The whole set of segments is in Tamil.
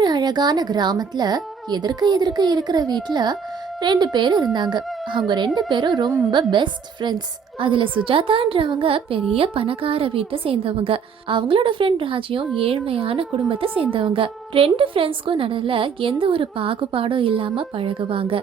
ஒரு அழகான கிராமத்துல எதிர்க்க எதிர்க்க இருக்கிற வீட்டுல ரெண்டு பேர் இருந்தாங்க. அவங்க ரெண்டு பேரும் ரொம்ப பெஸ்ட் ஃப்ரெண்ட்ஸ் அதுல சுஜாதான்றவங்க பெரிய பணக்கார வீட்டை சேர்ந்தவங்க. அவங்களோட ஃப்ரெண்ட் ராஜியும் ஏழ்மையான குடும்பத்தை சேர்ந்தவங்க. ரெண்டு ஃப்ரெண்ட்ஸ்க்கும் நடுவில் எந்த ஒரு பாகுபாடும் இல்லாம பழகுவாங்க.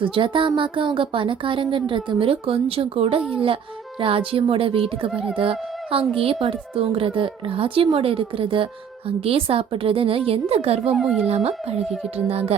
சுஜாதா அம்மாக்கு அவங்க பணக்காரங்கன்ற திமிரு கொஞ்சம் கூட இல்ல. ராஜ்யமோட வீட்டுக்கு வரது அங்கேயே படுத்து தூங்குறது ராஜ்யமோட இருக்கிறது அங்கேயே சாப்பிட்றதுன்னு எந்த கர்வமும் இல்லாமல் பழகிக்கிட்டு இருந்தாங்க.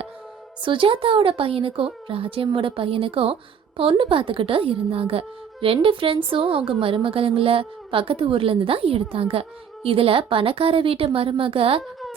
சுஜாதாவோட பையனுக்கும் ராஜ்யமோட பையனுக்கும் பொண்ணு பார்த்துக்கிட்டு இருந்தாங்க. ரெண்டு ஃப்ரெண்ட்ஸும் அவங்க மருமகளுங்களை பக்கத்து ஊர்லேருந்து தான் எடுத்தாங்க. இதில் பணக்கார வீட்டு மருமக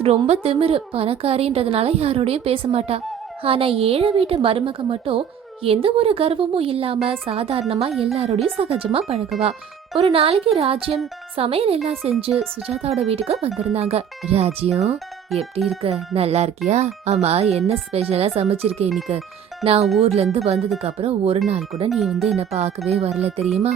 ரொம்ப திமிரு பணக்காரின்றதுனால யாரோடையும் பேச மாட்டா. ஆனால் ஏழை வீட்டு மருமக மட்டும் எந்த ஒரு கர்வமும் இல்லாம சாதாரணமா எல்லாரோடையும் சகஜமா பழகுவா. ஒரு நாளைக்கு ராஜ்யம் சமையல் எல்லாம் செஞ்சு சுஜாதாவோட வீட்டுக்கு வந்திருந்தாங்க. ராஜ்யம் எப்படி இருக்க? நல்லா இருக்கியா? ஆமா என்ன ஸ்பெஷலா சமைச்சிருக்க இன்னைக்கு? நான் ஊர்ல இருந்து வந்ததுக்கு அப்புறம் ஒரு நாள் கூட நீ வந்து என்ன பார்க்கவே வரல தெரியுமா?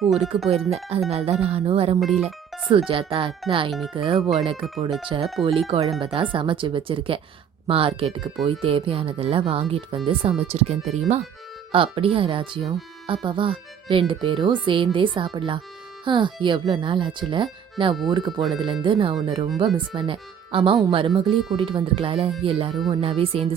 ஊருக்கு போயிருந்தேன். அதனாலதான் நானும் வர முடியல. சுஜாதா நான் இன்னைக்கு உனக்கு பிடிச்ச புளி குழம்ப தான் சமைச்சு வச்சிருக்கேன். மார்க்கெட்டுக்கு போய் தேவையானதெல்லாம் வாங்கிட்டு வந்து சமைச்சிருக்கேன் தெரியுமா? அப்படியா ராஜ்யம். அப்பாவா ரெண்டு பேரும் சேர்ந்தே சாப்பிடலாம். ஆ எவ்வளோ நாள் ஆச்சுல? நான் ஊருக்கு போனதுலேருந்து நான் உன்னை ரொம்ப மிஸ் பண்ணேன். அம்மா உன் மருமகளையும் கூட்டிட்டு வந்திருக்கலாம்ல? எல்லாரும் ஒன்னாவே சேர்ந்து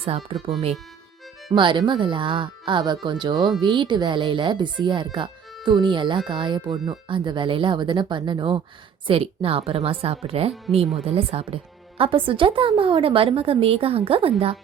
சாப்பிட்ருப்போமே மருமகளா? அவ கொஞ்சம் வீட்டு வேலையில பிஸியா இருக்கா. துணியெல்லாம் காய போடணும். அந்த வேலையில அவ தானே பண்ணணும். சரி நான் அப்புறமா சாப்பிட்றேன். நீ முதல்ல சாப்பிடு. அப்ப சுஜாதா அம்மாவோட மருமக மேகா அங்க வந்தா.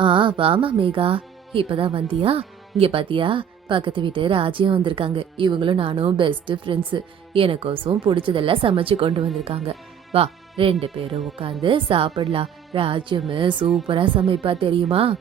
ஆ வாமா மேகா. இப்பதான் வந்தியா? இங்க பாத்தியா? பக்கத்து வீட்டு ராஜியம் வந்திருக்காங்க. இவங்களும் நானும் பெஸ்ட் ஃப்ரெண்ட்ஸ் எனக்கோசம் பிடிச்சதெல்லாம் சமைச்சு கொண்டு வந்திருக்காங்க. வா ரெண்டு பேரும் உட்காந்து சாப்பிடலாம். ராஜ்யம் சூப்பரா சமைப்பா தெரியுமா?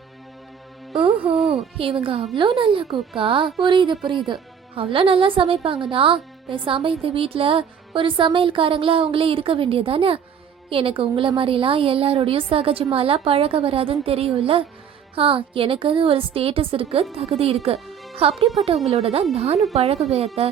ஓஹோ இவங்க அவ்வளோ நல்ல குக்கா புரியுது புரியுது. அவ்வளோ நல்லா சமைப்பாங்கண்ணா. பேசாம இந்த வீட்ல ஒரு சமையல்காரங்களா அவங்களே இருக்க வேண்டியதானே? எனக்கு உங்களை மாதிரிலாம் எல்லாரோடையும் சகஜமாலாம் பழக வராதுன்னு தெரியும்ல? ஆ எனக்குன்னு ஒரு ஸ்டேட்டஸ் இருக்கு தகுதி இருக்கு. அப்படிப்பட்டவங்களோட தான் நானும் பழக அத்தை.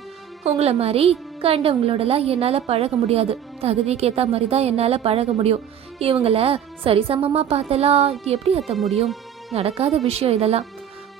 உங்களை மாதிரி கண்டவங்களோடலாம் என்னால் பழக முடியாது. தகுதிக்கு ஏற்ற மாதிரி தான் என்னால் பழக முடியும். இவங்கள சரிசமமாக பார்த்தலாம் எப்படி ஏற்ற முடியும்? நடக்காத விஷயம் இதெல்லாம்.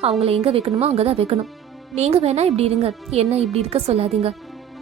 அவங்கள எங்கே வைக்கணுமோ அங்கே தான் வைக்கணும். நீங்கள் வேணா இப்படி இருங்க. என்ன இப்படி இருக்க சொல்லாதீங்க.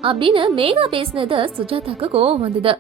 அப்படின்னு மேகா பேசினது சுஜாதாக்கு கோவம் வந்தது.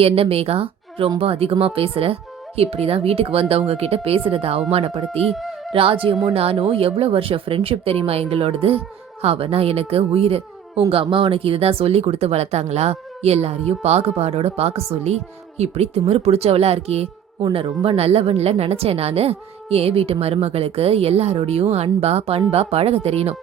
என்ன மேகா ரொம்ப அதிகமாக பேசுற? இப்படிதான் வீட்டுக்கு வந்தவங்க கிட்ட பேசுறத அவமானப்படுத்தி ராஜ்யமும் நானும் எவ்வளவு வருஷம் ஃப்ரெண்ட்ஷிப் தெரியுமா எங்களோடது? அவனா எனக்கு உயிர். உங்க அம்மா உனக்கு இதுதான் சொல்லி கொடுத்து வளர்த்தாங்களா? எல்லாரையும் பாகுபாடோட பார்க்க சொல்லி இப்படி திமிரு பிடிச்சவளா இருக்கியே. உன்னை ரொம்ப நல்லவன்ல நினைச்சேன் நானு. என் வீட்டு மருமகளுக்கு எல்லாரோடையும் அன்பா பண்பா பழக தெரியணும்.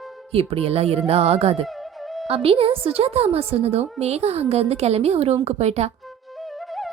இப்படி எல்லாம் இருந்தா ஆகாது. அப்படின்னு சுஜாதா அம்மா சொன்னதும் மேகா அங்க இருந்து கிளம்பி ஒரு ரூமுக்கு போயிட்டா.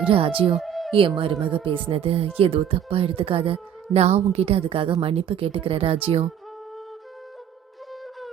ராஜ்யம் என் மருமக பேசினது ஏதோ தப்பா எடுத்துக்காத. நான் உங்ககிட்ட அதுக்காக மன்னிப்பு கேட்டுக்கிறேன் ராஜ்யம்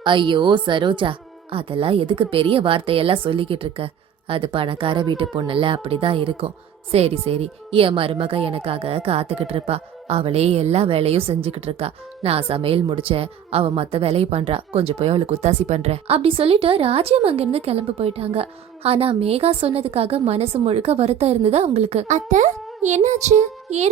ஐயோ சரோஜா அதெல்லாம் எதுக்கு பெரிய வார்த்தையெல்லாம் சொல்லிக்கிட்டு இருக்க? அது பணக்கார வீட்டு பொண்ணுல அப்படிதான் இருக்கும். சரி சரி என் மருமக எனக்காக காத்துக்கிட்டு இருப்பா. அவளே எல்லா வேலையும் செஞ்சுக்கிட்டு இருக்கா. நான் சமையல் முடிச்சேன். அவ மத்த வேலையை பண்றா. கொஞ்சம் போய் அவளுக்கு உத்தாசி பண்றேன். அப்படி சொல்லிட்டு ராஜ்யம் அங்கிருந்து கிளம்பி போயிட்டாங்க. ஆனா மேகா சொன்னதுக்காக மனசு முழுக்க வருத்தம் இருந்தது அவங்களுக்கு அத்தை என்னாச்சு? ஏன்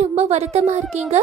ரொம்ப வருத்தமா இருக்கீங்க?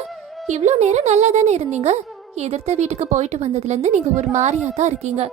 இவ்வளோ நேரம் நல்லா தானே இருந்தீங்க? எதிர்த்த வீட்டுக்கு போயிட்டு வந்ததுல இருந்து நீங்க ஒரு மாதிரியா தான் இருக்கீங்க.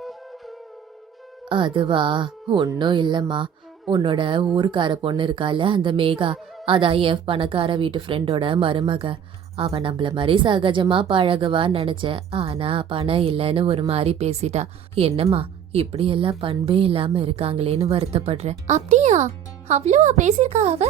அதுவா? ஒன்றும் இல்லைம்மா. உன்னோட ஊருக்கார பொண்ணு இருக்கால அந்த மேகா. அதான் என் பணக்கார வீட்டு ஃப்ரெண்டோட மருமக. அவ நம்மள மாதிரி சகஜமா பழகுவான்னு நினைச்சேன். ஆனா பணம் இல்லைன்னு ஒரு மாதிரி பேசிட்டா. என்னம்மா இப்படி எல்லாம் பண்பே இல்லாம இருக்காங்களேன்னு வருத்தப்படுறேன். அப்படியா? அவ்வளவா பேசியிருக்கா அவ?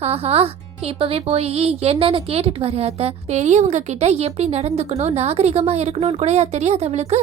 ஆஹா இப்பவே போய் என்னன்னு கேட்டுட்டு வர அத்த. பெரியவங்க கிட்ட எப்படி நடந்துக்கணும் நாகரிகமா இருக்கணும்னு கூட தெரியாது அவளுக்கு.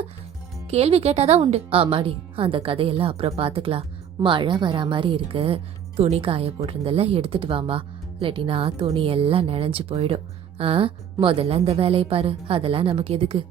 கேள்வி கேட்டாதான் உண்டு. ஆமாடி அந்த கதையெல்லாம் அப்புறம் பாத்துக்கலாம். மழை வரா மாதிரி இருக்கு. துணி காய போட்டிருந்தெல்லாம் எடுத்துட்டு வாமா இல்லாட்டினா துணி எல்லாம் நனைஞ்சு போயிடும். ஆ முதல்ல இந்த வேலையை பாரு. அதெல்லாம் நமக்கு எதுக்கு?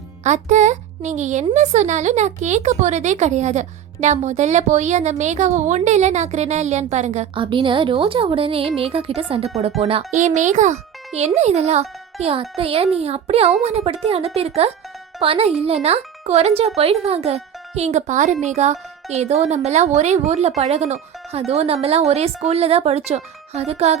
அத்தை நீங்க என்ன சொன்னாலும் நான் கேட்க போறதே கிடையாது. நான் முதல்ல போய் அந்த மேகாவை உண்டையில நாக்குறேனா இல்லையான்னு பாருங்க. அப்படின்னு ரோஜா உடனே மேகா கிட்ட சண்டை போட போனா. ஏ மேகா என்ன இதெல்லாம்? என் அத்தைய நீ அப்படி அவமானப்படுத்தி அனுப்பியிருக்க? பணம் இல்லனா குறைஞ்சா போயிடுவாங்க. இங்க பாரு மேகா ஏதோ நம்மலாம் ஒரே ஊர்ல பழகணும். அதுவும் நம்மலாம் ஒரே ஸ்கூல்ல தான் படிச்சோம். அதுக்காக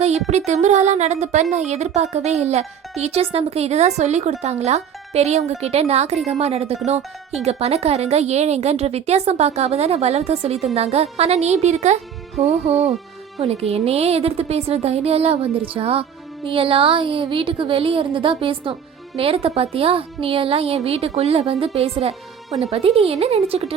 இப்படி திமிராலாம் நடந்துப்பேன்னு நான் எதிர்பார்க்கவே இல்லை. டீச்சர்ஸ் நமக்கு இதுதான் சொல்லி கொடுத்தாங்களா? பெரியவங்க கிட்ட நாகரிகமா நடந்துக்கணும். இங்க பணக்காரங்க ஏழைங்கன்ற வித்தியாசம் பார்க்காம தானே வளர்த்த சொல்லி தந்தாங்க. ஆனா நீ இப்படி இருக்க? ஓஹோ உனக்கு என்னையே எதிர்த்து பேசுற தைரியம் எல்லாம் வந்துருச்சா? நீ எல்லாம் என் வீட்டுக்கு வெளியே இருந்து தான் பேசணும். நேரத்தை பாத்தியா? நீ எல்லாம் என் வீட்டுக்குள்ள வந்து பேசுற. உன்னை பத்தி நீ என்ன நினைச்சுக்கிட்டு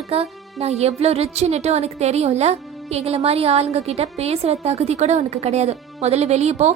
இருக்க? நான் எவ்வளவு ரிச்சுன்னுட்டு உனக்கு தெரியும்ல? எங்களை மாதிரி ஆளுங்க கிட்ட பேசுற தகுதி கூட உனக்கு கிடையாது. முதல்ல வெளியே போ.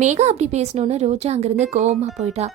மேகா அப்படி பேசணும்னு ரோஜா அங்கிருந்து கோவமா போயிட்டா.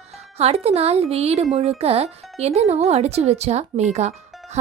அடுத்த நாள் வீடு முழுக்க என்னென்னவோ அடிச்சு வச்சா மேகா.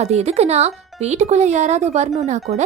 அது எதுக்குன்னா வீட்டுக்குள்ள யாராவது வரணும்னா கூட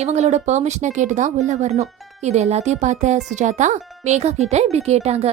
இவங்களோட பெர்மிஷனை கேட்டு தான் உள்ள வரணும். இது எல்லாத்தையும் பார்த்த சுஜாதா மேகா கிட்ட இப்படி கேட்டாங்க.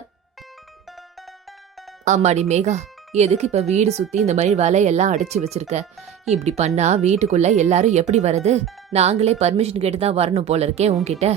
அம்மாடி மேகா எதுக்கு இப்ப வீடு சுத்தி இந்த மாதிரி வலையெல்லாம் அடைச்சி வச்சிருக்க? இப்படி பண்ணா வீட்டுக்குள்ள எல்லாரும் எப்படி வர்றது? நாங்களே பர்மிஷன் கேட்டு தான் வரணும் போல இருக்கே உன்கிட்ட.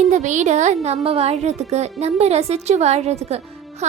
இந்த வீடை நம்ம வாழ்றதுக்கு நம்ம ரசிச்சு வாழ்றதுக்கு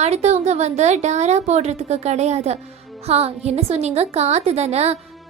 அடுத்தவங்க வந்து டாரா போடுறதுக்கு கிடையாது. ஹா என்ன சொன்னீங்க? காத்து தானே?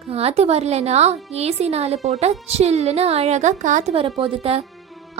காத்து வரலனா ஏசி நாலு போட்டா சில்லுன்னு அழகா காத்து வர போகுதுத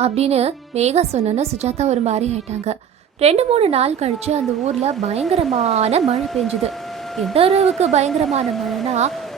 அப்படின்னு மேகா சொன்னோன்னு சுஜாதா ஒரு மாதிரி ஆயிட்டாங்க. ரெண்டு மூணு நாள் கழிச்சு அந்த ஊர்ல பயங்கரமான மழை பெஞ்சுது. எந்த அளவுக்கு பயங்கரமான மழைனா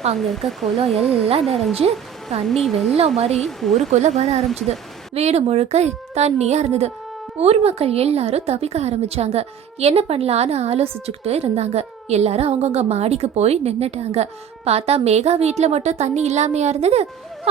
அங்க இருக்க குளம் எல்லாம் நிறைஞ்சு தண்ணி வெள்ளம் மாதிரி ஊருக்குள்ள வர ஆரம்பிச்சுது. வீடு முழுக்க தண்ணியா இருந்தது. ஊர் மக்கள் எல்லாரும் தவிக்க ஆரம்பிச்சாங்க. என்ன பண்ணலான்னு ஆலோசிச்சுக்கிட்டு இருந்தாங்க. எல்லாரும் அவங்கவுங்க மாடிக்கு போய் நின்னுட்டாங்க. பார்த்தா மேகா வீட்டில் மட்டும் தண்ணி இல்லாமையா இருந்தது.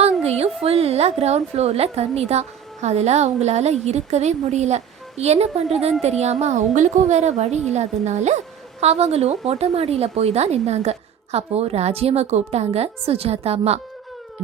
அங்கேயும் ஃபுல்லாக கிரவுண்ட் ஃப்ளோரில் தண்ணி தான் அதில் அவங்களால இருக்கவே முடியல. என்ன பண்ணுறதுன்னு தெரியாமல் அவங்களுக்கும் வேற வழி இல்லாதனால அவங்களும் மொட்டை மாடியில் போய் தான் நின்னாங்க. அப்போது ராஜ்யம்மா கூப்பிட்டாங்க சுஜாதா அம்மா.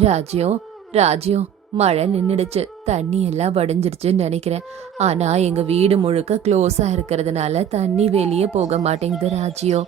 ராஜ்யம் ராஜ்யம் மழை நின்றுடுச்சு தண்ணி எல்லாம் வடிஞ்சிருச்சுன்னு நினைக்கிறேன். ஆனால் எங்கள் வீடு முழுக்க க்ளோஸாக இருக்கிறதுனால தண்ணி வெளியே போக மாட்டேங்குது ராஜியோ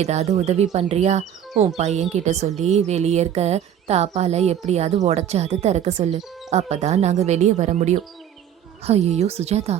ஏதாவது உதவி பண்ணுறியா உன் பையன் கிட்ட சொல்லி வெளியே இருக்க தாப்பால் எப்படியாவது உடச்சாது திறக்க சொல்லு. அப்போ தான் நாங்கள் வெளியே வர முடியும். ஐயோ சுஜாதா.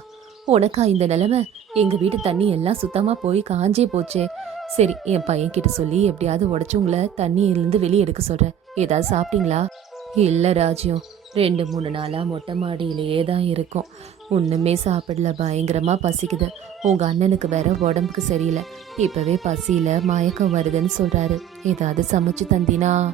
உனக்கா இந்த நிலமை? எங்க வீட்டு தண்ணி எல்லாம் சுத்தமா போய் காஞ்சே போச்சே. சரி என் பையன் கிட்ட சொல்லி எப்படியாவது உடைச்சு உங்களை தண்ணியிலிருந்து வெளியே எடுக்க சொல்றேன். ஏதாவது சாப்பிட்டீங்களா? இல்ல ராஜ்யம். ரெண்டு மூணு நாளா மொட்டை மாடியிலேயே தான் இருக்கும். ஒண்ணுமே சாப்பிடல பயங்கரமா பசிக்குது. உங்க அண்ணனுக்கு வேற உடம்புக்கு சரியில்லை. இப்பவே பசியில மயக்கம் வருதுன்னு சொல்றாரு. ஏதாவது சமைச்சு தந்தினா?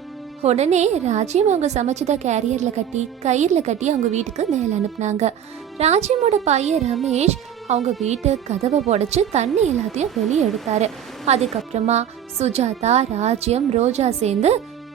உடனே ராஜ்யம் அவங்க சமைச்சதை கேரியர்ல கட்டி கயிறுல கட்டி அவங்க வீட்டுக்கு மேல அனுப்புனாங்க. ராஜ்யமோட பையன் ரமேஷ் அவங்க வீட்டு கதவை உடைச்சு தண்ணி எல்லாத்தையும் வெளியே எடுத்தாரு. அதுக்கப்புறமா சுஜாதா ராஜ்யம் ரோஜா சேர்ந்து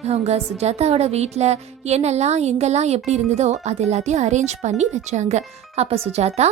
அவங்க சுஜாதாவோட வீட்டில் என்னெல்லாம் எங்கெல்லாம் எப்படி இருந்ததோ அது எல்லாத்தையும் அரேஞ்ச் பண்ணி வச்சாங்க. அப்ப சுஜாதா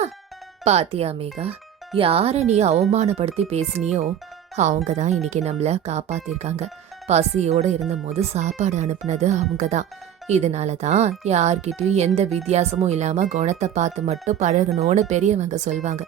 பாத்தியா மேகா யாரை நீ அவமானப்படுத்தி பேசினியோ அவங்க தான் இன்னைக்கு நம்மளை காப்பாத்திருக்காங்க. பசியோடு இருந்தபோது சாப்பாடு அனுப்புனது அவங்க தான் இதனால தான் யார்கிட்டயும் எந்த வித்தியாசமும் இல்லாமல் குணத்தை பார்த்து மட்டும் பழகணும்னு பெரியவங்க சொல்வாங்க.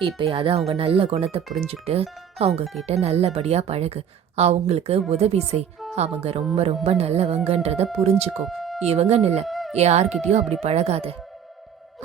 இப்போயாவது அவங்க நல்ல குணத்தை புரிஞ்சுக்கிட்டு அவங்க கிட்ட நல்லபடியாக பழகு. அவங்களுக்கு உதவி செய். அவங்க ரொம்ப ரொம்ப நல்லவங்கன்றத புரிஞ்சுக்கோ. இவங்க இல்லை யார்கிட்டயும் அப்படி பழகாத.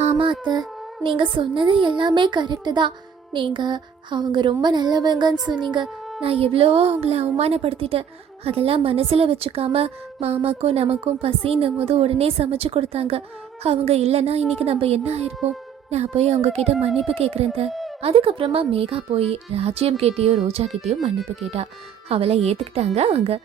ஆமா அத்தை. நீங்க சொன்னது எல்லாமே கரெக்டு தான். நீங்க அவங்க ரொம்ப நல்லவங்கன்னு சொன்னீங்க. நான் எவ்வளவோ அவங்கள அவமானப்படுத்திட்டேன். அதெல்லாம் மனசில் வச்சுக்காம மாமாக்கும் நமக்கும் பசின்னும் போது உடனே சமைச்சு கொடுத்தாங்க. அவங்க இல்லைன்னா இன்னைக்கு நம்ம என்ன ஆயிருப்போம்? நான் போய் அவங்க கிட்ட மன்னிப்பு கேட்குறேன் தான் அதுக்கப்புறமா மேகா போய் ராஜ்யம் கிட்டேயோ ரோஜா கிட்டேயோ மன்னிப்பு கேட்டா. அவளை ஏற்றுக்கிட்டாங்க அவங்க.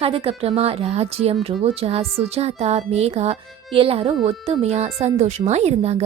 அதுக்கப்புறமா ராஜ்யம் ரோஜா சுஜாதா மேகா எல்லாரும் ஒத்துமையா சந்தோஷமா இருந்தாங்க.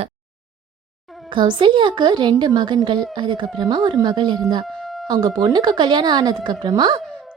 கௌசல்யாக்கு ரெண்டு மகன்கள். அதுக்கப்புறமா ஒரு மகள் இருந்தா. அவங்க பொண்ணுக்கு கல்யாணம் ஆனதுக்கப்புறமா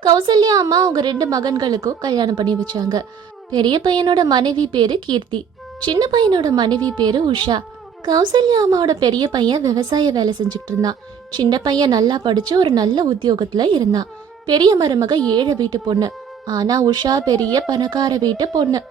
கௌசல்யா அம்மா அவங்க ரெண்டு மகன்களுக்கும் கல்யாணம் பண்ணி வச்சாங்க. பெரிய பையனோட மனைவி பேரு கீர்த்தி. சின்ன பையனோட மனைவி பேரு உஷா. கௌசல்யா அம்மாவோட பெரிய பையன் விவசாய வேலை செஞ்சுட்டு இருந்தான். சின்ன பையன் நல்லா படிச்சு ஒரு நல்ல உத்தியோகத்துல இருந்தான். பெரிய மருமக ஏழை வீட்டு பொண்ணு. ஆனா உஷா பெரிய பணக்கார வீட்டு பொண்ணு.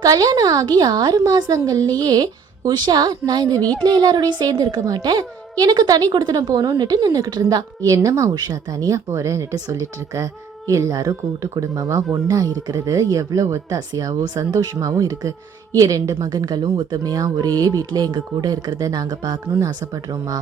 கல்யாணம் ஆகி ஆறு மாசங்கள்லயே உஷா நான் இந்த வீட்டுல எல்லாரோடய சேர்ந்து இருக்க மாட்டேன். எனக்கு தனி கொடுத்துன போகணும்னுட்டு நின்றுக்கிட்டு இருந்தா. என்னம்மா உஷா தனியா போறேன்னுட்டு சொல்லிட்டு இருக்க? எல்லாரும் கூட்டு குடும்பமாக ஒன்றா இருக்கிறது எவ்வளோ ஒத்தாசையாகவும் சந்தோஷமாகவும் இருக்குது என் ரெண்டு மகன்களும் ஒத்துமையாக ஒரே வீட்டில் எங்கள் கூட இருக்கிறத நாங்கள் பார்க்கணும்னு ஆசைப்படுறோம்மா.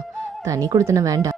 தனி கொடுத்தன வேண்டாம்.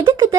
எதுக்குத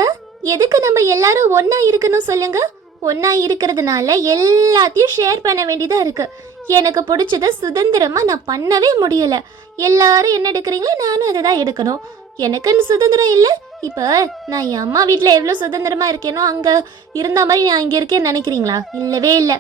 எதுக்கு நம்ம எல்லாரும் ஒன்றா இருக்கணும் சொல்லுங்க? ஒன்றா இருக்கிறதுனால எல்லாத்தையும் ஷேர் பண்ண வேண்டியதாக இருக்குது எனக்கு பிடிச்சத சுதந்திரமாக நான் பண்ணவே முடியல. எல்லாரும் என்ன எடுக்கிறீங்களோ நானும் அதை தான் எடுக்கணும். எனக்குன்னு சுதந்திரம் இல்லை இப்போ நான் என் அம்மா வீட்டில் எவ்வளோ சுதந்திரமா இருக்கேனோ அங்கே இருந்த மாதிரி நான் இங்கே இருக்கேன்னு நினைக்கிறீங்களா? இல்லவே இல்லை.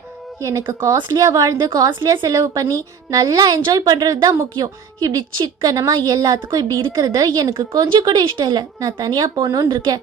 எனக்கு காஸ்ட்லியாக வாழ்ந்து காஸ்ட்லியாக செலவு பண்ணி நல்லா என்ஜாய் பண்ணுறது தான் முக்கியம். இப்படி சிக்கனமாக எல்லாத்துக்கும் இப்படி இருக்கிறது எனக்கு கொஞ்சம் கூட இஷ்டம் இல்லை. நான் தனியாக போகணுன்னு இருக்கேன்.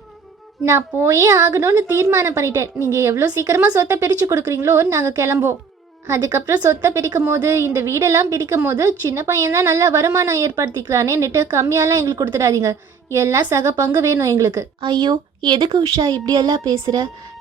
நான் போயே ஆகணும்னு தீர்மானம் பண்ணிட்டேன். நீங்கள் எவ்வளோ சீக்கிரமாக சொத்தை பிரித்து கொடுக்குறீங்களோ நாங்கள் கிளம்போம் அதுக்கப்புறம் சொத்தை பிரிக்கும் போது இந்த வீடெல்லாம் பிரிக்கும் போது சின்ன பையன் தான் நல்லா வருமானம் ஏற்படுத்திக்கலானேன்னுட்டு கம்மியாலாம் எங்களுக்கு கொடுத்துடாதீங்க. எல்லாம் சக பங்கு வேணும் எங்களுக்கு. ஐயோ எதுக்கு உஷா இப்படியெல்லாம் பேசுற?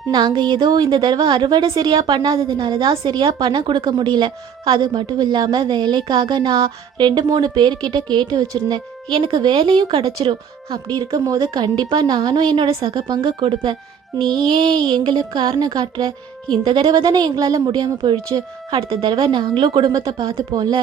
நாங்க ஏதோ இந்த தடவை அறுவடை சரியா பண்ணாததுனால தான் சரியா பணம் கொடுக்க முடியல. அது மட்டும் இல்லாம வேலைக்காக நான் ரெண்டு மூணு பேர்கிட்ட கேட்டு வச்சிருந்தேன். எனக்கு வேலையும் கிடைச்சிரும். அப்படி இருக்கும் போது கண்டிப்பா நானும் என்னோட சக பங்கு கொடுப்பேன். நீயே எங்களுக்கு காரணம் காட்டுற. இந்த தடவை தானே எங்களால முடியாம போயிடுச்சு. அடுத்த தடவை நாங்களும் குடும்பத்தை பார்த்துப்போம்ல.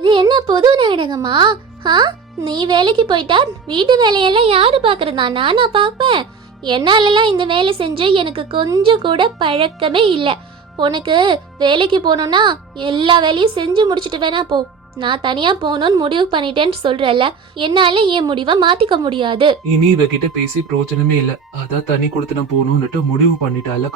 இது என்ன புது நாடகமா? ஆ? நீ வேலைக்கு போயிட்டா வீட்டு வேலையெல்லாம் யாரு பாக்குறதா? நானா பாப்பேன். என்னாலலாம் இந்த வேலை செஞ்சு எனக்கு கொஞ்சம் கூட பழக்கமே இல்லை. உனக்கு வேலைக்கு போகணும்னா எல்லா வேலையும் செஞ்சு முடிச்சிட்டு வேணா போ. நான் தனியா போகணும்னு முடிவு பண்ணிட்டேன்னு சொல்றல என்னால என் முடிவை மாத்திக்க முடியாது. இனி இவகிட்ட பேசி பிரோஜனமே இல்ல. அதான் தனி கொடுத்து போகணும்னுட்டு முடிவு பண்ணிட்டால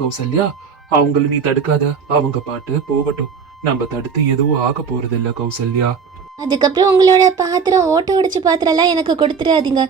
கௌசல்யா? அவங்கள நீ தடுக்காத. அவங்க பாட்டு போகட்டும். நம்ம தடுத்து எதுவும் ஆக போறது இல்ல கௌசல்யா. அதுக்கப்புறம் உங்களோட பாத்திரம் ஓட்ட உடைச்ச பாத்திரம்லாம் எனக்கு கொடுத்துடாதீங்க.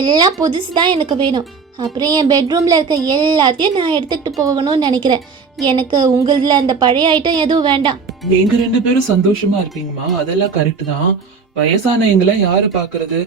எல்லாம் புதுசு தான் எனக்கு வேணும். அப்புறம் என் பெட்ரூம்ல இருக்க எல்லாத்தையும் நான் எடுத்துக்கிட்டு போகணும்னு நினைக்கிறேன். எனக்கு உங்களதுல அந்த பழைய ஐட்டம் எதுவும் வேண்டாம். நீங்க ரெண்டு பேரும் சந்தோஷமா இருப்பீங்கம்மா. அதெல்லாம் கரெக்ட் தான். வயசான எங்களை யாரு பாக்குறது?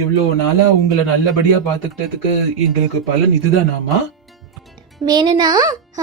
இவ்ளோ நாளா உங்களை நல்லபடியா பாத்துக்கிட்டதுக்கு எங்களுக்கு பலன் இதுதானாமா வேணும்னா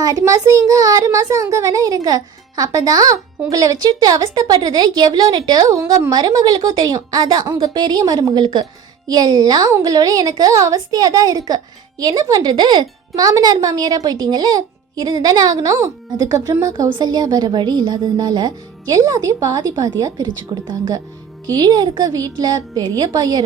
ஆறு மாசம் இங்க ஆறு மாசம் அங்க வேணா இருங்க. அப்பதான் உங்களை வச்சுட்டு அவஸ்தைப்படுறது எவ்வளோன்னுட்டு உங்க மருமகளுக்கும் தெரியும். அதான் உங்க பெரிய மருமகளுக்கு. எல்லாம் உங்களோட எனக்கு அவஸ்தையா தான் இருக்கு. என்ன பண்றது? மாமனார் மாமியாரா போயிட்டீங்கல்ல? இருந்துதானே ஆகணும். அதுக்கப்புறமா கௌசல்யா வர வழி இல்லாததுனால எல்லாத்தையும் பாதி பாதியா பிரிச்சு கொடுத்தாங்க. கீழே இருக்க வீட்டுல பெரிய பையன்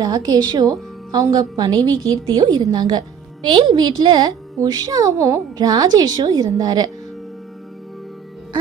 ராகேஷும் அவங்க மனைவி கீர்த்தியும் இருந்தாங்க. மேல் வீட்டுல உஷாவும் ராஜேஷும் இருந்தாரு.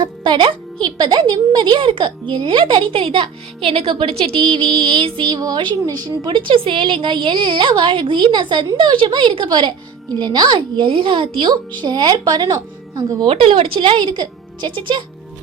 அப்படா இப்பதான் நிம்மதியா இருக்கு. எல்லாம் தனித்தனி தான் எனக்கு பிடிச்ச டிவி ஏசி வாஷிங் மிஷின் பிடிச்ச சேலைங்க எல்லாம் வாழி நான் சந்தோஷமா இருக்க போறேன். இல்லனா எல்லாத்தையும் ஷேர் பண்ணணும். அங்க ஹோட்டல் உடச்சலாம் இருக்கு. ச்சே,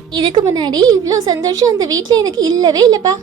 இதுக்கு முன்னாடி இவ்வளோ சந்தோஷம் அந்த வீட்டில் எனக்கு இல்லவே இல்லப்பா.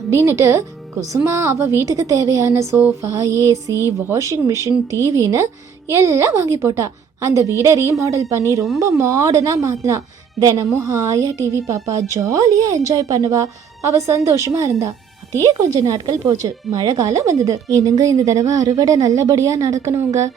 அப்படின்னுட்டு குசுமா அவ வீட்டுக்கு தேவையான சோஃபா ஏசி வாஷிங் மிஷின் டிவின்னு எல்லாம் வாங்கி போட்டா. அந்த வீடை ரீமாடல் பண்ணி ரொம்ப மாடர்னாக மாற்றினா தினமும் ஹாயா டிவி பாப்பா ஜாலியா என்ஜாய் பண்ணுவா. அவ சந்தோஷமா இருந்தா. அப்படியே கொஞ்ச நாட்கள் போச்சு. மழை காலம் வந்தது. என்னங்க இந்த தடவை அறுவடை நல்லபடியா நடக்கணுங்க?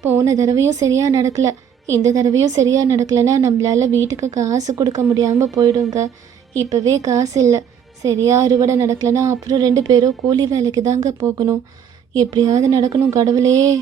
போன தடவையும் சரியா நடக்கல. இந்த தடவையும் சரியா நடக்கலன்னா நம்மளால வீட்டுக்கு காசு கொடுக்க முடியாம போயிடுங்க. இப்பவே காசு இல்லை. சரியா அறுவடை நடக்கலன்னா அப்புறம் ரெண்டு பேரும் கூலி வேலைக்கு தாங்க போகணும். எப்படியாவது நடக்கணும் கடவுளே.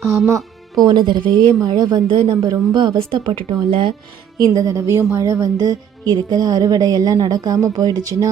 ஆமாம் போன தடவையே மழை வந்து நம்ம ரொம்ப அவஸ்தைப்பட்டுட்டோம்ல. இந்த தடவையும் மழை வந்து இருக்கிற அறுவடை எல்லாம் நடக்காமல் போயிடுச்சுன்னா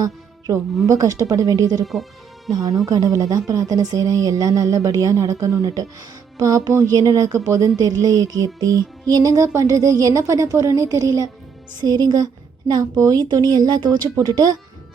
ரொம்ப கஷ்டப்பட வேண்டியது இருக்கும். நானும் கடவுளை தான் பிரார்த்தனை செய்கிறேன் எல்லாம் நல்லபடியாக நடக்கணும்னுட்டு. பார்ப்போம் என்ன நடக்க போகுதுன்னு தெரியலையே கீர்த்தி. என்னங்க பண்ணுறது என்ன பண்ண போகிறோன்னே தெரியல. சரிங்க நான் போய் துணி எல்லாம் துவச்சி போட்டுட்டு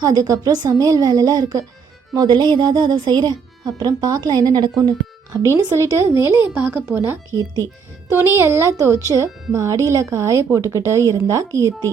அதுக்கப்புறம் சமையல் வேலைலாம் இருக்குது முதல்ல ஏதாவது அதை செய்கிறேன் அப்புறம் பார்க்கலாம் என்ன நடக்கும்னு. அப்படின்னு சொல்லிட்டு வேலையை பார்க்க போனா கீர்த்தி. துணி எல்லாம் துவச்சு மாடியில் காய போட்டுக்கிட்டு இருந்தா கீர்த்தி.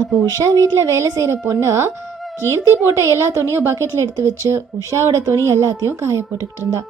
அப்போ உஷா வீட்டில் வேலை செய்கிற பொண்ணு கீர்த்தி போட்ட எல்லா துணியும் பக்கெட்டில் எடுத்து வச்சு உஷாவோட துணி எல்லாத்தையும் காய போட்டுக்கிட்டு இருந்தா.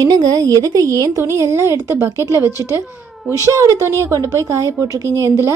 என்னங்க எதுக்கு ஏன் துணி எல்லாம் எடுத்து பக்கெட்டில் வச்சுட்டு உஷாவோட துணியை கொண்டு போய் காய போட்டிருக்கீங்க எந்தில்?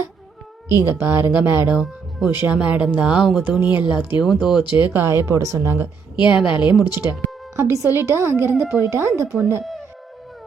இங்கே பாருங்க மேடம் உஷா மேடம் தான் அவங்க துணி எல்லாத்தையும் துவச்சு காய போட சொன்னாங்க. என் வேலையை முடிச்சிட்டேன். அப்படி சொல்லிட்டு அங்கிருந்து போயிட்டா அந்த பொண்ணு.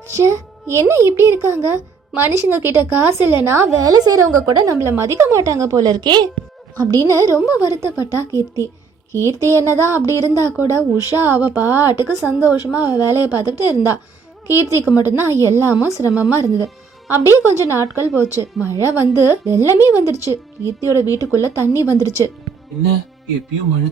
ச்சே என்ன இப்படி இருக்காங்க? மனுஷங்க கிட்ட காசு இல்லைன்னா வேலை செய்கிறவங்க கூட நம்மள மதிக்க மாட்டாங்க போல இருக்கே. அப்படின்னு ரொம்ப வருத்தப்பட்டா கீர்த்தி. கீர்த்தி என்னதான் அப்படி இருந்தா கூட உஷா அவ பாட்டுக்கு சந்தோஷமா அவ வேலையை பார்த்துக்கிட்டு இருந்தா. கீர்த்திக்கு மட்டும்தான் எல்லாமும் சிரமமா இருந்தது. அப்படியே கொஞ்சம் நாட்கள் போச்சு. மழை வந்து எல்லாமே வந்துருச்சு. கீர்த்தியோட வீட்டுக்குள்ள தண்ணி வந்துருச்சு. என்ன? எப்பயும் மழை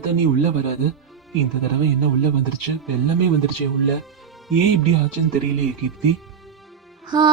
தண்ணி உள்ள வராது. இந்த தடவை என்ன உள்ள வந்துருச்சு? வெள்ளமே வந்துருச்சு உள்ள. ஏன் இப்படி ஆச்சுன்னு தெரியலையே கீர்த்தி. ஆ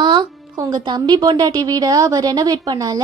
உங்க தம்பி பொண்டாட்டி வீட அவ ரெனோவேட் பண்ணால?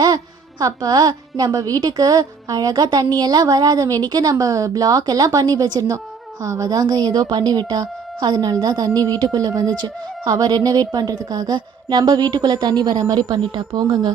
அப்போ நம்ம வீட்டுக்கு அழகாக தண்ணி எல்லாம் வராத மேனிக்கு நம்ம பிளாக் எல்லாம் பண்ணி வச்சிருந்தோம். அவ தாங்க ஏதோ பண்ணி விட்டா. அதனால தான் தண்ணி வீட்டுக்குள்ளே வந்துச்சு. அவ ரெனோவேட் பண்ணுறதுக்காக நம்ம வீட்டுக்குள்ளே தண்ணி வர மாதிரி பண்ணிட்டா. போங்கங்க.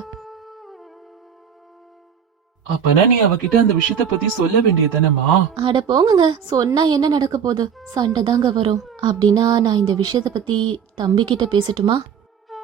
அப்பனா நீ அவகிட்ட அந்த விஷயத்த பத்தி சொல்ல வேண்டியதானமா அட போங்கங்க. சொன்னா என்ன நடக்க போகுது? சண்டை தாங்க வரும். அப்படின்னா நான் இந்த விஷயத்த பத்தி தம்பி கிட்ட பேசட்டுமா?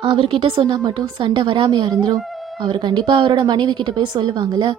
அவர்கிட்ட சொன்னா மட்டும் சண்டை வராமையா இருந்துரும். அவர் கண்டிப்பா அவரோட மனைவி கிட்ட போய் சொல்லுவாங்கல்ல.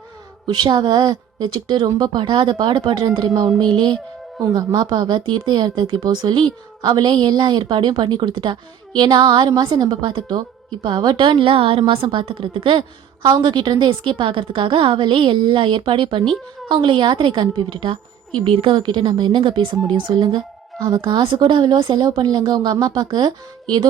உஷாவை வச்சுக்கிட்டு ரொம்ப படாத பாடுபடுறேன் தெரியுமா உண்மையிலே? உங்க அம்மா அப்பாவை தீர்த்த யாத்திரைக்கு போக சொல்லி அவளே எல்லா ஏற்பாடையும் பண்ணி கொடுத்துட்டா. ஏன்னா ஆறு மாசம் நம்ம பார்த்துக்கிட்டோம். இப்போ அவ டேர்ன்ல ஆறு மாசம் பார்த்துக்கிறதுக்கு அவங்க இருந்து எஸ்கேப் ஆகிறதுக்காக அவளே எல்லா ஏற்பாடையும் பண்ணி அவங்கள யாத்திரைக்கு அனுப்பி விட்டுட்டா இப்படி இருக்கவகிட்ட நம்ம என்னங்க பேச முடியும் சொல்லுங்க. அவ காசு கூட அவ்வளோ செலவு பண்ணலங்க. அவங்க அம்மா அப்பாவுக்கு ஏதோ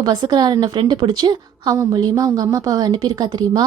பஸ்ஸுக்குறாருன்னு ஃப்ரெண்டு பிடிச்சி அவன் மூலியமா அவங்க அம்மா அப்பாவை அனுப்பியிருக்கா தெரியுமா?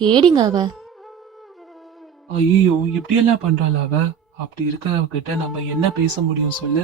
கேடிங்க அவ. ஐயோ இப்படியெல்லாம் பண்றாளா அவ? அப்படி இருக்கிறவகிட்ட நம்ம என்ன பேச முடியும் சொல்லு.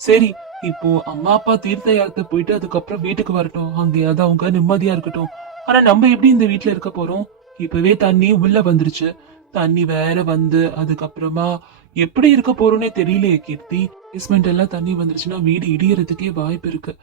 சரி இப்போ அம்மா அப்பா தீர்த்த யாத்திரை போயிட்டு அதுக்கப்புறம் வீட்டுக்கு வரட்டும். அங்கேயாவது அவங்க நிம்மதியா இருக்கட்டும். ஆனா நம்ம எப்படி இந்த வீட்டுல இருக்க போறோம்? இப்பவே தண்ணி உள்ள வந்துருச்சு. தண்ணி வேற வந்து அதுக்கப்புறமா எப்படி இருக்க போறோம்னே தெரியலையே கீர்த்தி. பேஸ்மெண்ட் எல்லாம் தண்ணி வந்துருச்சுன்னா வீடு இடியறதுக்கே வாய்ப்பு இருக்கு.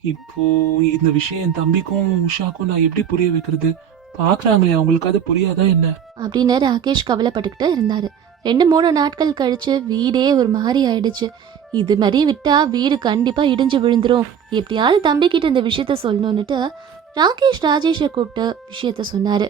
இப்போ இந்த விஷயம் என் தம்பிக்கும் உஷாக்கும் நான் எப்படி புரிய வைக்கிறது? பாக்குறாங்களே அவங்களுக்கு அது புரியாதா என்ன? அப்படின்னு ராகேஷ் கவலைப்பட்டுக்கிட்டு இருந்தாரு. ரெண்டு மூணு நாட்கள் கழிச்சு வீடே ஒரு மாதிரி ஆயிடுச்சு. இது மாதிரி விட்டா வீடு கண்டிப்பா இடிஞ்சு விழுந்துரும். எப்படியாவது தம்பி கிட்ட இந்த விஷயத்த சொல்லணும்னுட்டு ராகேஷ் ராஜேஷை கூப்பிட்டு விஷயத்த சொன்னாரு.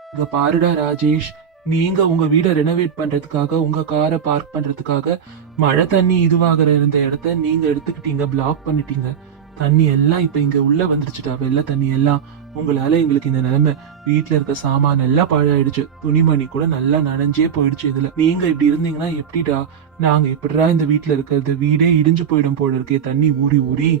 இங்க பாருடா ராஜேஷ். நீங்க உங்க வீடை ரெனோவேட் பண்றதுக்காக உங்க காரை பார்க் பண்றதுக்காக மழை தண்ணி இதுவாகிற இருந்த இடத்த நீங்க எடுத்துக்கிட்டீங்க பிளாக் பண்ணிட்டீங்க. தண்ணி எல்லாம் இப்ப இங்க உள்ள வந்துருச்சுடா வெள்ள தண்ணி எல்லாம். உங்களால எங்களுக்கு இந்த நிலைமை வீட்ல இருக்க சாமான் எல்லாம் பழாயிடுச்சு. துணிமணி கூட நல்லா நனைஞ்சே போயிடுச்சு இதுல. நீங்க இப்படி இருந்தீங்கன்னா எப்படிடா? நாங்க எப்படிடா இந்த வீட்ல இருக்கிறது? வீடே இடிஞ்சு போயிடும் போல இருக்கே தண்ணி ஊறி ஊறி.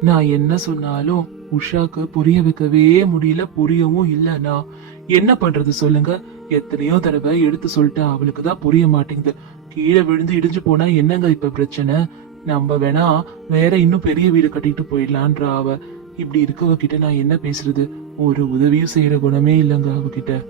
நான் என்ன சொன்னாலும் உஷாக்கு புரிய வைக்கவே முடியல புரியவும் இல்லைண்ணா என்ன பண்றது சொல்லுங்க? எத்தனையோ தடவை எடுத்து சொல்லிட்டு அவளுக்கு தான் புரிய மாட்டேங்குது. கீழே விழுந்து இடிஞ்சு போனா என்னங்க இப்ப பிரச்சனை? நம்ம வேணா வேற இன்னும் பெரிய வீடு கட்டிட்டு போயிடலான்ற அவ. இப்படி இருக்கவ கிட்ட நான் என்ன பேசுறது? ஒரு உதவியும் செய்யற குணமே இல்லைங்க அவகிட்ட.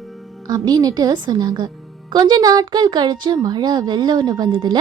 அப்படின்னுட்டு சொன்னாங்க. கொஞ்ச நாட்கள் கழிச்சு மழை வெள்ள ஒன்று வந்ததுல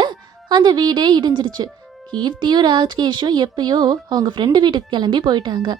அந்த வீடே இடிஞ்சிருச்சு. கீர்த்தியும் ராஜ்கேஷும் எப்பயோ அவங்க ஃப்ரெண்டு வீட்டுக்கு கிளம்பி போயிட்டாங்க.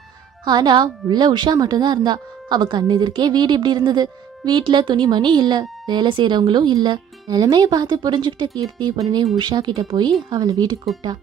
ஆனா உள்ள உஷா மட்டும்தான் இருந்தா. அவ கண்ணெதிர்க்கே வீடு இப்படி இருந்தது. வீட்டுல துணிமணி இல்ல வேலை செய்யறவங்களும் இல்ல. நிலைமைய பார்த்து புரிஞ்சுக்கிட்ட கீர்த்தி உடனே உஷா கிட்ட போய் அவளை வீட்டுக்கு கூப்பிட்டா.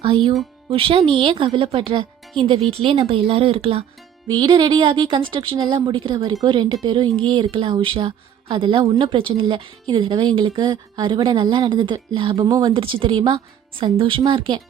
ஐயோ உஷா நீ ஏன் கவலைப்படுற? இந்த வீட்லயே நம்ம எல்லாரும் இருக்கலாம். வீடு ரெடியாகி கன்ஸ்ட்ரக்ஷன் எல்லாம் முடிக்கிற வரைக்கும் ரெண்டு பேரும் இங்கேயே இருக்கலாம் உஷா. அதெல்லாம் ஒன்றும் பிரச்சனை இல்லை. இந்த தடவை எங்களுக்கு அறுவடை நல்லா நடந்தது. லாபமும் வந்துருச்சு தெரியுமா? சந்தோஷமா இருக்கேன்.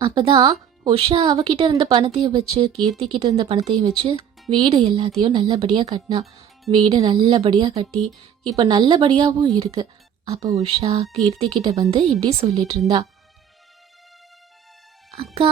அப்பதான் உஷா அவகிட்ட இருந்த பணத்தையும் வச்சு கீர்த்தி கிட்ட இருந்த பணத்தையும் வச்சு வீடு எல்லாத்தையும் நல்லபடியாக கட்டினா. வீடு நல்லபடியாக கட்டி இப்போ நல்லபடியாகவும் இருக்குது அப்போ உஷா கீர்த்தி கிட்ட வந்து இப்படி சொல்லிட்டு இருந்தா. அக்கா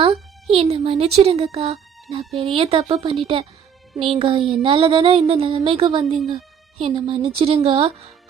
என்னை மன்னிச்சிடுங்கக்கா. நான் பெரிய தப்பு பண்ணிட்டேன். நீங்கள் என்னால் தானே இந்த நிலைமைக்கு வந்தீங்க. என்னை மன்னிச்சிடுங்க.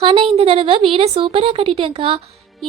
ஆனால் இந்த தடவை வீடை சூப்பராக கட்டிட்டேங்க்கா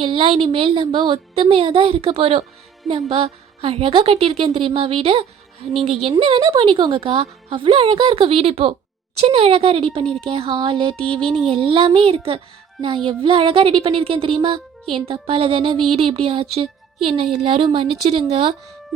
எல்லாம் இனிமேல் நம்ம ஒத்துமையாக தான் இருக்க போகிறோம் நம்ம அழகாக கட்டியிருக்கேன் தெரியுமா வீடு? நீங்கள் என்ன வேணால் பண்ணிக்கோங்கக்கா. அவ்வளோ அழகாக இருக்க வீடு இப்போ. சின்ன அழகாக ரெடி பண்ணியிருக்கேன் ஹாலு டிவின்னு எல்லாமே இருக்கு. நான் எவ்வளோ அழகாக ரெடி பண்ணியிருக்கேன் தெரியுமா? என் தப்பால தானே வீடு இப்படி ஆச்சு. என்னை எல்லாரும் மன்னிச்சிடுங்க.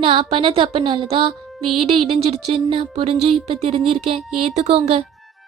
நான் பண்ண தப்புனால தான் வீடு இடிஞ்சிடுச்சுன்னு நான் புரிஞ்சு இப்போ தெரிஞ்சிருக்கேன். ஏற்றுக்கோங்க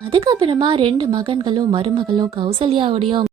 அதுக்கப்புறமா ரெண்டு மகன்களும் மருமகளும் கௌசல்யாவுடையும்